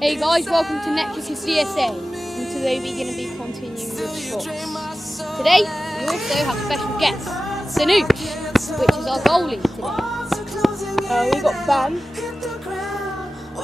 Hey guys, welcome to Netkickers DSA. And today we're going to be continuing with shorts. Today we also have special guest, Sanooch, which is our goalie today. Uh, we got Ben.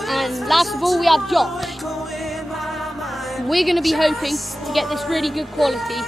And last of all we have Josh. We're going to be hoping to get this really good quality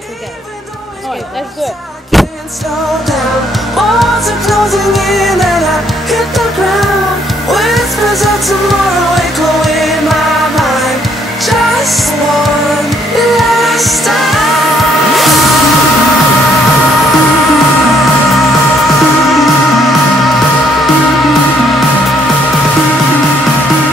today. Alright, let's do it.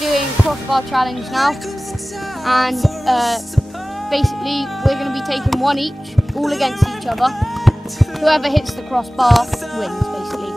Doing crossbar challenge now. And uh, basically we're going to be taking one each, all against each other. Whoever hits the crossbar wins, basically.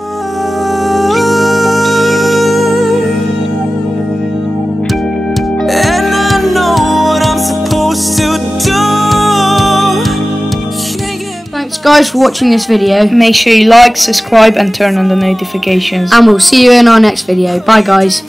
And I know what I'm supposed to do. Can't get Thanks guys for watching this video. Make sure you like, subscribe, and turn on the notifications. And we'll see you in our next video. Bye guys.